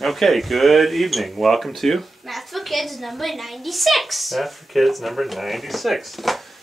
Okay, good evening. Welcome to Math for Kids number 96. Math for Kids number 96.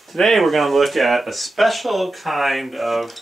Today we're going to look at a special kind of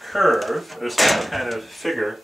curve, or a special kind of figure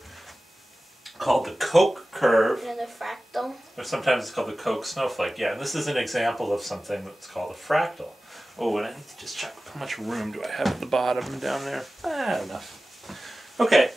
called the Koch curve, Another fractal. or sometimes it's called the Koch snowflake. Yeah, and this is an example of something that's called a fractal. Oh, and I need to just check how much room do I have at the bottom down there? Ah, enough. Okay,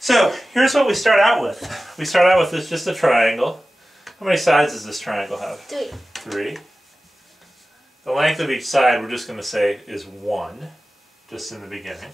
so here's what we start out with. We start out with this just a triangle. How many sides does this triangle have? Three. Three. The length of each side we're just going to say is one, just in the beginning.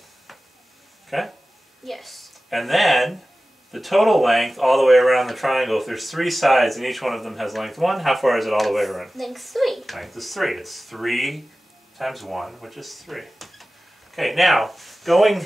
Okay? Yes. And then the total length all the way around the triangle, if there's three sides and each one of them has length one, how far is it all the way around? Length three. Length is three. It's three times one, which is three. Okay, now going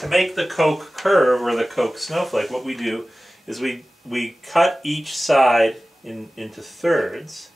to make the Koch curve or the Koch snowflake, what we do is we we cut each side in into thirds,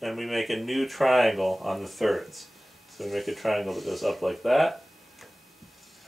and we make a new triangle on the thirds. So we make a triangle that goes up like that,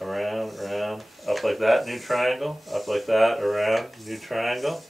around, around, up like that, new triangle, up like that, around, new triangle,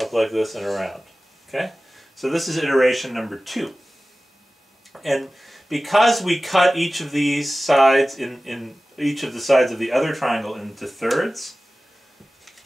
up like this and around. Okay? So this is iteration number two. And because we cut each of these sides in, in each of the sides of the other triangle into thirds,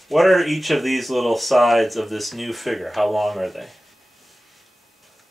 what are each of these little sides of this new figure? How long are they?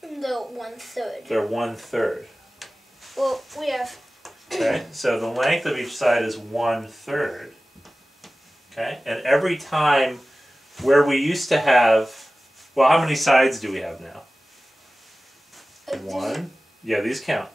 The one third. They're one third. Well, we have Okay? So the length of each side is one third. Okay? And every time where we used to have, well, how many sides do we have now? Uh, one. Yeah, these count.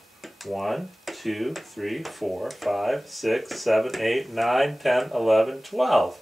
One, two, three, four, five, six, seven, eight, nine, ten, eleven, twelve.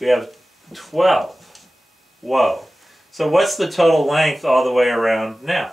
We have twelve. Whoa. So what's the total length all the way around now?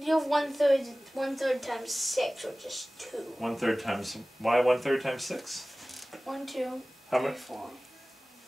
You have one third. One third times six, which is two. One third times why one third times six? One, two, How three, many four.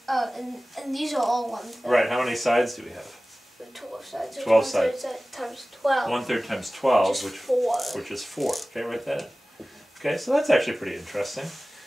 Oh, and and these are all one third. right, how many sides do we have? The twelve sides. So 12 one third si- times twelve. One third times twelve, which is which four. which is four. Okay, write that in. Okay, so that's actually pretty interesting.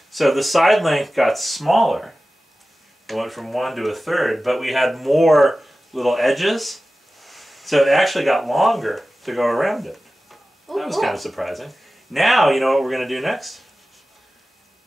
So the side length got smaller. It went from one to a third, but we had more little edges. So it actually got longer to go around it. That was Ooh, kind of surprising. Now, you know what we're going to do next?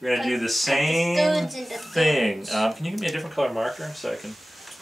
We're going to do the Cut the same thing. Um, can you give me a different color marker so I can,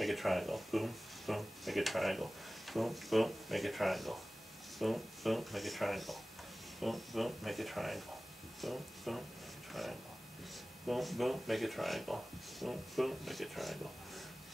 Make a triangle. Boom, boom, make a triangle. Boom, boom, make a triangle. Boom, boom, make a triangle. Boom, boom, make a triangle. Boom, boom, make a triangle. Boom, boom, make a triangle. Boom, boom, make a triangle.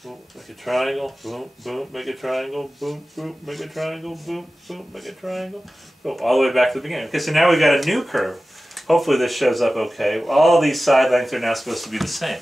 Boom, make a triangle. Boom, boom, make a triangle. Boom, boom, make a triangle. Boom, boom, make a triangle. Go all the way back to the beginning. Okay, so now we've got a new curve. Hopefully this shows up okay. All these side lengths are now supposed to be the same.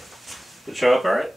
Did it show up all right?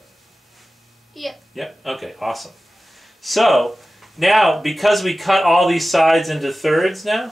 Yep. Yep. Okay, awesome. So, now, because we cut all these sides into thirds now,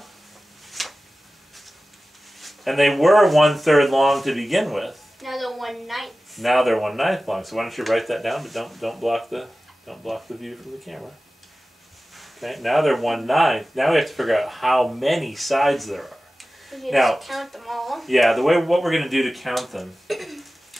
and they were one third long to begin with, Now the one ninth. now they're one ninth long. So why don't you write that down, but don't don't block the don't block the view from the camera. Okay, now they're one ninth. Now we have to figure out how many sides there are. We Now- just count them all. Yeah, the way what we're gonna do to count them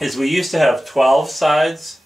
is we used to have twelve sides.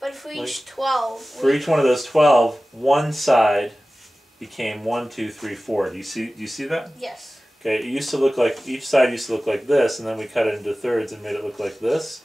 But for Like, each twelve, For we- each one of those twelve, one side became one, two, three, four. Do you see do you see that? yes. Okay, it used to look like each side used to look like this, and then we cut it into thirds and made it look like this.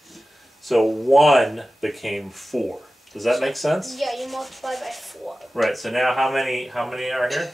So one became four. Does that make sense? Yeah, you multiply by four. Right. So now how many how many are here?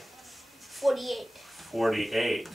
Forty-eight. Forty-eight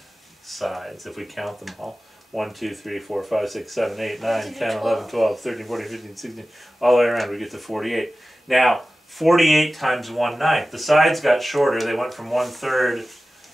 sides if we count them all. 1, 2, 3, 4, 5, 6, 7, 8, 9, One, two, 10, 11, 12. 12, 13, 14, 15, 16, all the way around we get to 48. Now, 48 times 1 ninth. The sides got shorter. They went from 1 third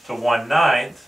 to 1 ninth.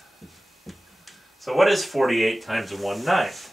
So what is 48 times 1 ninth?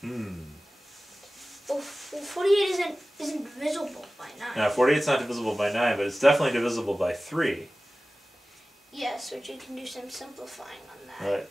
Hmm. Well, well 48 isn't isn't divisible by 9. Now, 48 is not divisible by 9, but it's definitely divisible by 3. Yes, which you can do some simplifying on that. Right.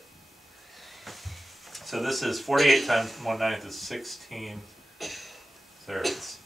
So this is 48 times 1 ninth is 16 thirds.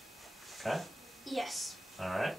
Okay? Yes. Alright.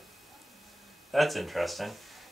That's interesting.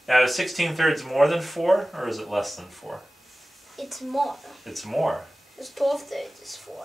Now, is 16 thirds more than 4, or is it less than 4? It's more. It's more. Because 12 thirds is 4.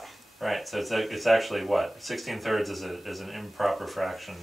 Right, so it's, a, it's actually what? 16 thirds is, a, is an improper fraction.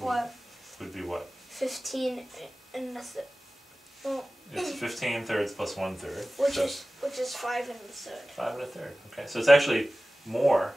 Or Would be what? 15 and a third. Well, It's 15 thirds plus 1 third. which so is which is 5 and a third. 5 and a third. Okay, so it's actually more.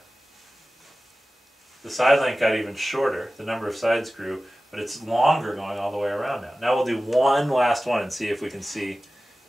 The side length got even shorter. The number of sides grew, but it's longer going all the way around now. Now we'll do one last one and see if we can see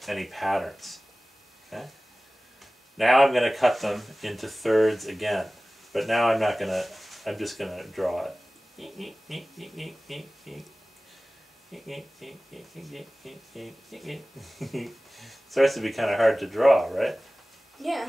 any patterns. Okay? Now I'm going to cut them into thirds again. But now I'm not going to, I'm just going to draw it. Starts to be kind of hard to draw, right? Yeah.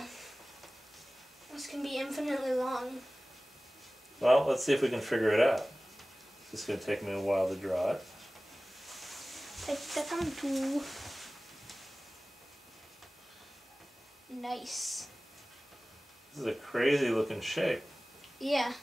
This can be infinitely long. Well, let's see if we can figure it out. It's going to take me a while to draw it. Take the time to. Nice. This is a crazy looking shape. Yeah.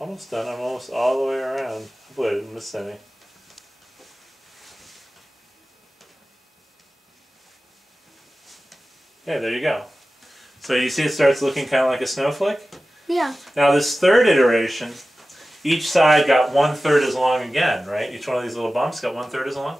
Almost done. I'm almost all the way around. Hopefully I didn't miss any. Yeah, there you go. So you see it starts looking kind of like a snowflake? Yeah. Now this third iteration, each side got one third as long again, right? Each one of these little bumps got one third as long.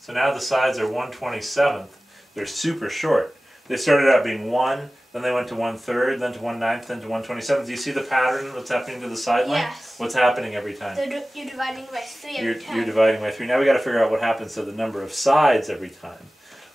So now the sides are 127th. They're super short. They started out being one, then they went to one third, then to one ninth, then to 127th. Do you see the pattern what's happening to the side line? Yes. What's happening every time? They're you're dividing by 3 every You're, time. you're dividing by three. Now we got to figure out what happens to the number of sides every time.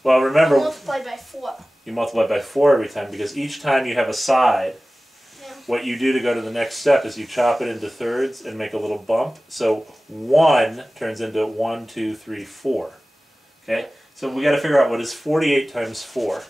Well, remember, You multiply by 4. you multiply by four every time because each time you have a side, Yeah. what you do to go to the next step is you chop it into thirds and make a little bump. So one turns into one, two, three, four. Okay? So we got to figure out what is 48 times 4.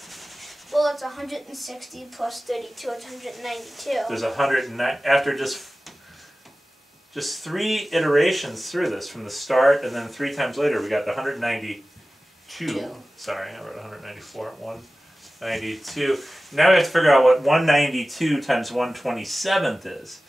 Well, that's 160 plus 32. It's 192. There's 109 after just just three iterations through this from the start and then three times later we got to 192. Two. Sorry, I wrote 194. 192. Now we have to figure out what 192 times 127th is.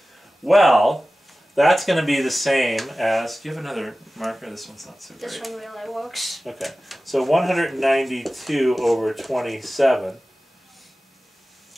Well, that's going to be the same as. Do you have another marker? This one's not so great. This one really works. Okay, so 192 over 27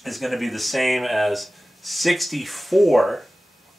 is going to be the same as 64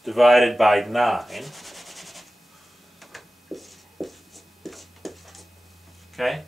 divided by 9. Okay,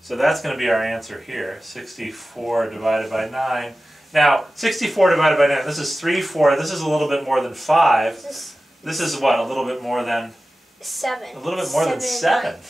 so that's going to be our answer here. 64 divided by 9. Now, 64 divided by 9, this is 3, 4, this is a little bit more than 5. This This is what, a little bit more than 7. a little bit more than seven. nine.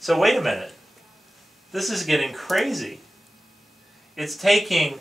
So wait a minute. This is getting crazy. It's taking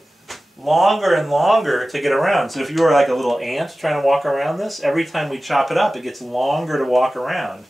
longer and longer to get around. So if you were like a little ant trying to walk around this, every time we chop it up, it gets longer to walk around.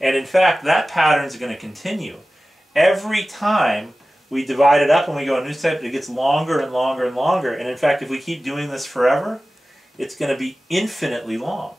And in fact, that pattern is going to continue. Every time we divide it up and we go a new step, it gets longer and longer and longer. And in fact, if we keep doing this forever, it's going to be infinitely long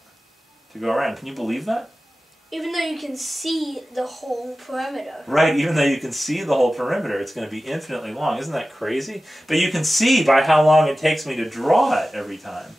to go around. Can you believe that? Even though you can see the whole perimeter. Right, even though you can see the whole perimeter, it's going to be infinitely long. Isn't that crazy? But you can see by how long it takes me to draw it every time.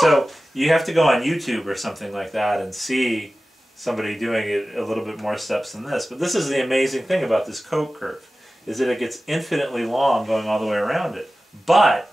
So you have to go on YouTube or something like that and see somebody doing it a little bit more steps than this. But this is the amazing thing about this Koch curve, is that it gets infinitely long going all the way around it. But,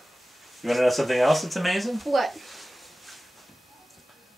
you want to know something else that's amazing? What?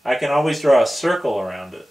I can always draw a circle around it.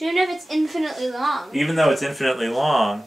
So even if it's infinitely long. even though it's infinitely long,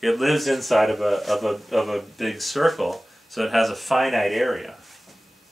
it lives inside of a, of a, of a big circle, so it has a finite area.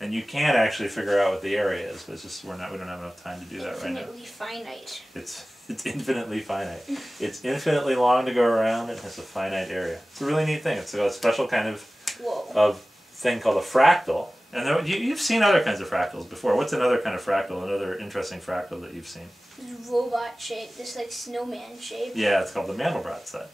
And you can't actually figure out what the area is, but it's just we're not we don't have enough time to do that right now. Infinitely finite. It's it's infinitely finite. It's infinitely long to go around. It has a finite area. It's a really neat thing. It's a special kind of Whoa. of thing called a fractal, And there, you, you've seen other kinds of fractals before. What's another kind of fractal? Another interesting fractal that you've seen? This robot shape, this like snowman shape. Yeah, it's called the Mandelbrot set.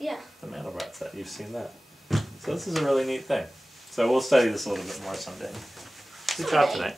Yeah. The Mandelbrot set. You've seen that. So this is a really neat thing. So we'll study this a little bit more someday. Good job tonight.